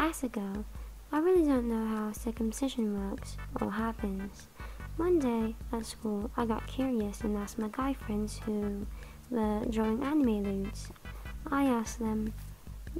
As a girl, I really don't know how circumcision works or happens. One day at school, I got curious and asked my guy friends who were drawing anime lewds. I asked them,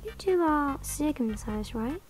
You two are circumcised, right?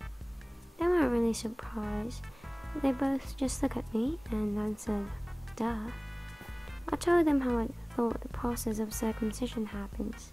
They weren't really surprised. They both just looked at me and answered, Duh. I told them how I thought the process of circumcision happens.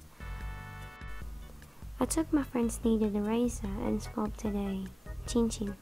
I took my friend's kneaded eraser and sculpted a chin chin.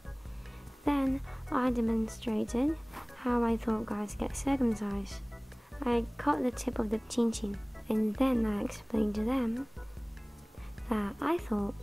Then I demonstrated how I thought guys get circumcised. I cut the tip of the chin chin and then I explained to them that I thought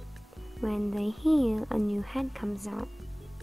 when they heal a new head comes out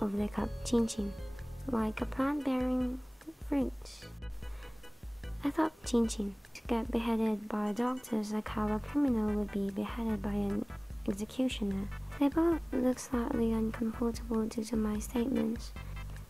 of the cut chin chin, like a plant bearing fruits. I thought chin chin get beheaded by doctors like how a criminal would be beheaded by an executioner. They both looked slightly uncomfortable due to my statements.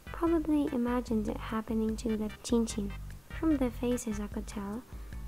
Probably imagined it happening to the chin chin. From their faces I could tell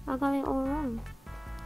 I got it all wrong.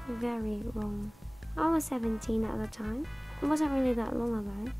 Very wrong. I was 17 at the time. It wasn't really that long ago.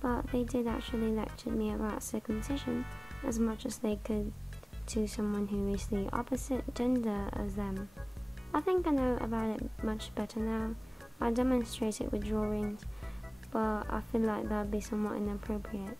But they did actually lecture me about circumcision as much as they could to someone who is the opposite gender as them. I think I know about it much better now. I demonstrate it with drawings, but I feel like that'd be somewhat inappropriate.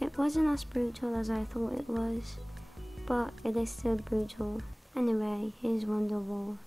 It wasn't as brutal as I thought it was, but it is still brutal. Anyway, here's Wonderwall.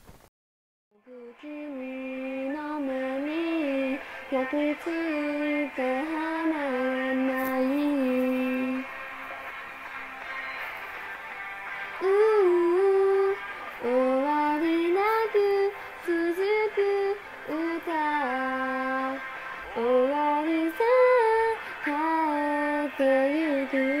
Do